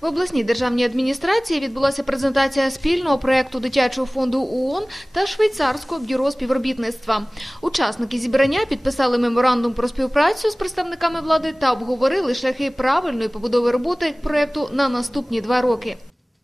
В обласній державній адміністрації відбулася презентація спільного проекту дитячого фонду ООН та швейцарського бюро співробітництва. Учасники зібрання підписали меморандум про співпрацю з представниками влади та обговорили шляхи правильної побудови роботи проекту на наступні два роки.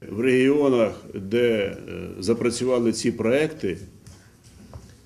В регіонах, де е, запрацювали ці проекти,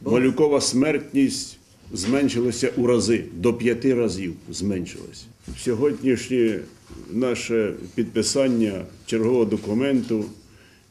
малюкова смертність зменшилася у рази, до п'яти разів зменшилася. Сьогоднішнє наше підписання чергового документу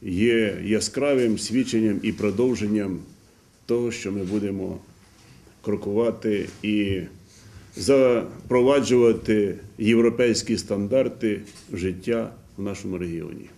є яскравим свідченням і продовженням того, що ми будемо крокувати і запроваджувати європейські стандарти життя в нашому регіоні.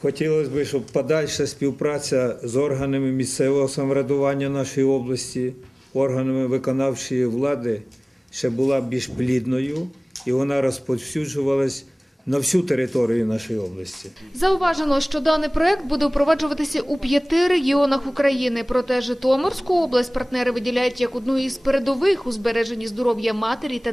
Хотілося б, щоб подальша співпраця з органами місцевого самоврядування нашої області, органами виконавчої влади ще була більш плідною і вона розповсюджувалась на всю територію нашої області. Зауважено, що даний проект буде впроваджуватися у п'яти регіонах України. Проте Житомирську область партнери виділяють як одну із передових у збереженні здоров'я матері та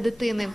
дитини.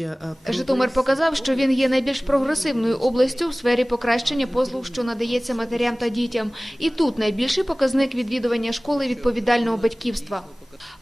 uh, a Житомир показав, що він є найбільш прогресивною областю в сфері покращення послуг, що надається матерям та дітям. І тут найбільший показник відвідування школи відповідального батьківства.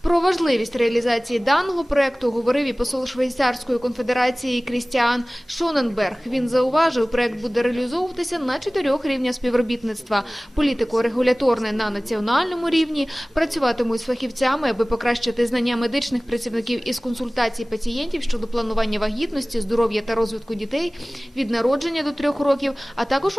Про важливість реалізації даного проекту говорив і посол Швейцарської конфедерації Крістіан Шоненберг. Він зауважив, проект буде реалізовуватися на чотирьох рівнях співробітництва: політико-регуляторне на національному рівні, працюватимуть з фахівцями, аби покращити знання медичних працівників із консультацій пацієнтів щодо планування вагітності, здоров'я та розвитку дітей від народження до трьох років, а також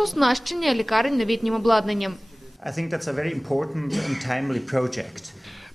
оснащення лікарень новітнім обладнанням.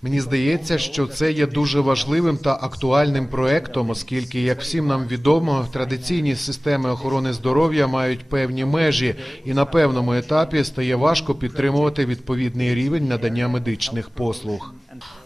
Мені здається, що це є дуже важливим та актуальним проектом, оскільки, як всім нам відомо, традиційні системи охорони здоров'я мають певні межі, і на певному етапі стає важко підтримувати відповідний рівень надання медичних послуг.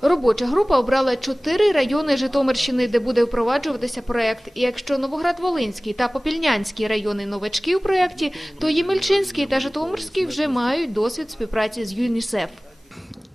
Робоча група обрала чотири райони Житомирщини, де буде впроваджуватися проект. І якщо Новоград-Волинський та Попільнянський райони новачки у проєкті, то Ємельчинський та Житомирський вже мають досвід співпраці з ЮНІСЕФ.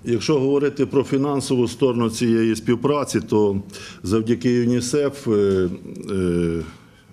Якщо говорити про фінансову сторону цієї співпраці, то завдяки ЮНІСЕФ е, е,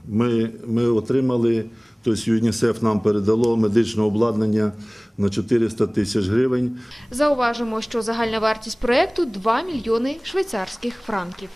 ми, ми отримали, тобто ЮНІСЕФ нам передало медичне обладнання на 400 тисяч гривень. Зауважимо, що загальна вартість проекту 2 мільйони швейцарських франків.